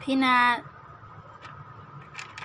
Peanut.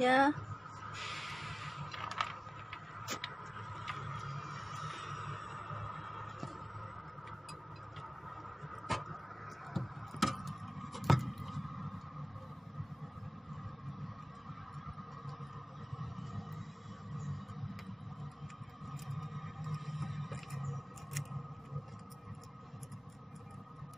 Yeah.